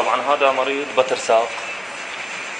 طبعا هذا مريض بتر ساق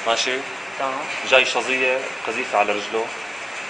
ماشي؟ تمام. جاي شظية قذيفة على رجله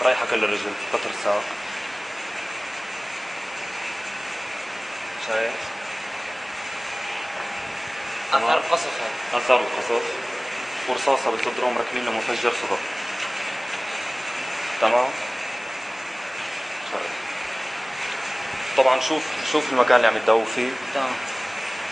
رايحة كل الرجل بتر ساق شايف؟ أثر القصف اثار القصف. ورصاصة بالصدر مركبين له مفجر صدر. تمام؟ شايف طبعا شوف شوف المكان اللي عم يتداووا فيه. تمام.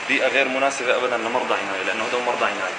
بيئة غير مناسبة ابدا لمرضى عناية لأنه هدول مرضى عناية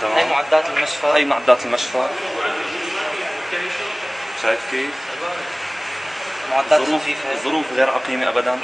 تمام. معدات المشفى. هاي معدات المشفى. شايف كيف؟ معدات ظروف خفيفة. ظروف غير عقيمة ابدا.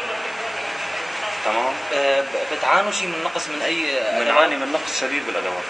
تمام. ب- بتعانوا شيء من نقص من أي بنعاني من نقص شديد بالأدوات.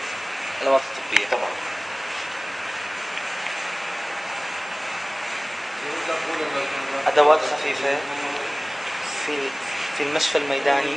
الأدوات الطبية. طبعا. أدوات خفيفة. في في المشفى الميداني.